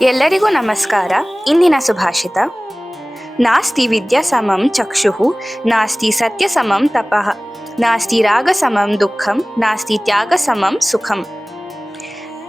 ಎಲ್ಲರಿಗೂ ನಮಸ್ಕಾರ. ಇಂದಿನ ಸುಭಾಷಿತ. ನಾಸ್ತಿ ವಿದ್ಯಾ ಸಮಂ ಚಕ್ಷು, ನಾಸ್ತಿ ಸತ್ಯ ಸಮಂ ತಪಃ, ನಾಸ್ತಿ ರಾಗ ಸಮಂ ದುಃಖಂ, ನಾಸ್ತಿ ತ್ಯಾಗ ಸಮಂ ಸುಖಂ.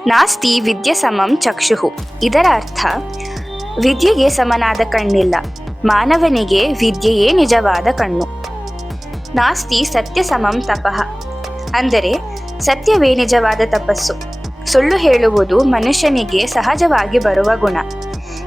ನಾಸ್ತಿ ವಿದ್ಯೆ ಸಮಂ ಚಕ್ಷು. ಇದರ ಅರ್ಥ, ವಿದ್ಯೆಗೆ ಸಮನಾದ ಕಣ್ಣಿಲ್ಲ, ಮಾನವನಿಗೆ ವಿದ್ಯೆಯೇ ನಿಜವಾದ ಕಣ್ಣು. ನಾಸ್ತಿ ಸತ್ಯ ಸಮಂ ತಪ. ಅಂದರೆ, ಸತ್ಯವೇ ನಿಜವಾದ ತಪಸ್ಸು. ಸುಳ್ಳು ಹೇಳುವುದು ಮನುಷ್ಯನಿಗೆ ಸಹಜವಾಗಿ ಬರುವ ಗುಣ.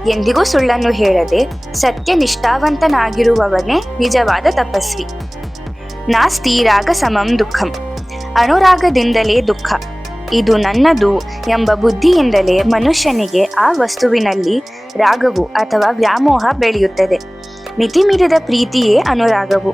ಎಂದಿಗೂ ಸುಳ್ಳನ್ನು ಹೇಳದೆ ಸತ್ಯ ನಿಷ್ಠಾವಂತನಾಗಿರುವವನೇ ನಿಜವಾದ ತಪಸ್ವಿ. ನಾಸ್ತಿ ರಾಗ ಸಮಂ ದುಃಖಂ. ಅನುರಾಗದಿಂದಲೇ ದುಃಖ. ಇದು ನನ್ನದು ಎಂಬ ಬುದ್ಧಿಯಿಂದಲೇ ಮನುಷ್ಯನಿಗೆ ಆ ವಸ್ತುವಿನಲ್ಲಿ ರಾಗವು ಅಥವಾ ವ್ಯಾಮೋಹ ಬೆಳೆಯುತ್ತದೆ. ಮಿತಿಮೀರಿದ ಪ್ರೀತಿಯೇ ಅನುರಾಗವು.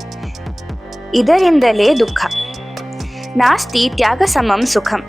ಇದರಿಂದಲೇ ದುಃಖ. ನಾಸ್ತಿ ತ್ಯಾಗ ಸಮಂ ಸುಖಂ.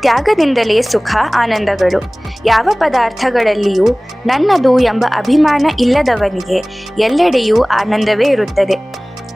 ತ್ಯಾಗದಿಂದಲೇ ಸುಖ ಆನಂದಗಳು. ಯಾವ ಪದಾರ್ಥಗಳಲ್ಲಿಯೂ ನನ್ನದು ಎಂಬ ಅಭಿಮಾನ ಇಲ್ಲದವನಿಗೆ ಎಲ್ಲೆಡೆಯೂ ಆನಂದವೇ ಇರುತ್ತದೆ.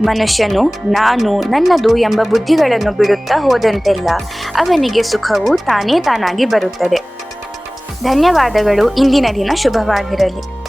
ಮನುಷ್ಯನು, ನಾನು ನನ್ನದು ಎಂಬ ಬುದ್ಧಿಗಳನ್ನು ಬಿಡುತ್ತಾ ಹೋದಂತೆಲ್ಲ ಅವನಿಗೆ ಸುಖವು ತಾನೇ ತಾನಾಗಿ ಬರುತ್ತದೆ. ಧನ್ಯವಾದಗಳು. ಇಂದಿನ ದಿನ ಶುಭವಾಗಿರಲಿ.